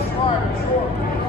Smart, sure.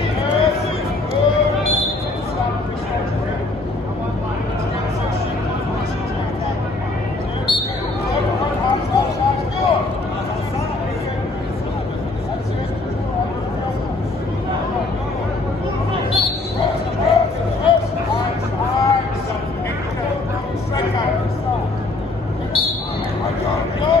More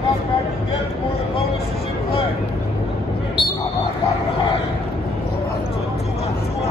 back, back you get, the more the bonus is in play.